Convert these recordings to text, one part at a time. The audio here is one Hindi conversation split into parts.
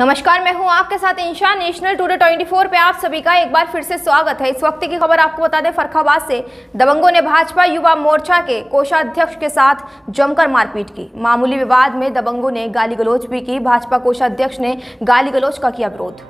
नमस्कार, मैं हूँ आपके साथ इंशा नेशनल टूडे 24 पे आप सभी का एक बार फिर से स्वागत है। इस वक्त की खबर आपको बता दें फरखाबाद से दबंगों ने भाजपा युवा मोर्चा के कोषाध्यक्ष के साथ जमकर मारपीट की। मामूली विवाद में दबंगों ने गाली गलोच भी की, भाजपा कोषाध्यक्ष ने गाली गलोच का किया विरोध।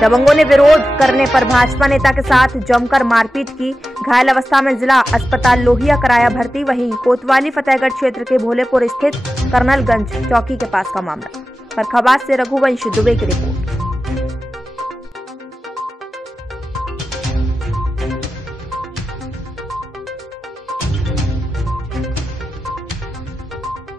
दबंगों ने विरोध करने पर भाजपा नेता के साथ जमकर मारपीट की। घायल अवस्था में जिला अस्पताल लोहिया कराया भर्ती, वहीं कोतवाली फतेहगढ़ क्षेत्र के भोलेपुर स्थित कर्नलगंज चौकी के पास का मामला। फरखाबाद से रघुवंश दुबे की रिपोर्ट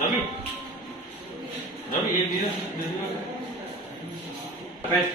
नवी नवी ये दिया पेट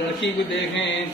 लड़की को देखें।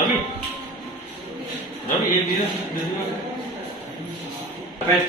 नवी नवी ये दिया पेट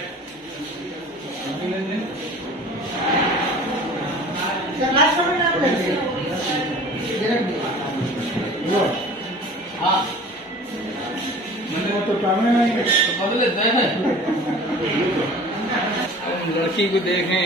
लड़की को देखें।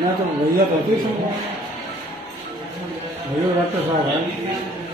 ना तो भैया कहती भैया डॉक्टर साहब।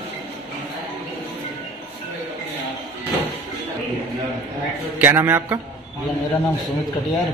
क्या नाम है आपका? ये मेरा नाम सुमित कटियार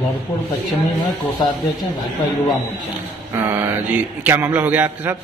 भरपुर पश्चिमी में कोषाध्यक्ष हैं भाजपा युवा मोर्चा जी क्या मामला हो गया आपके साथ?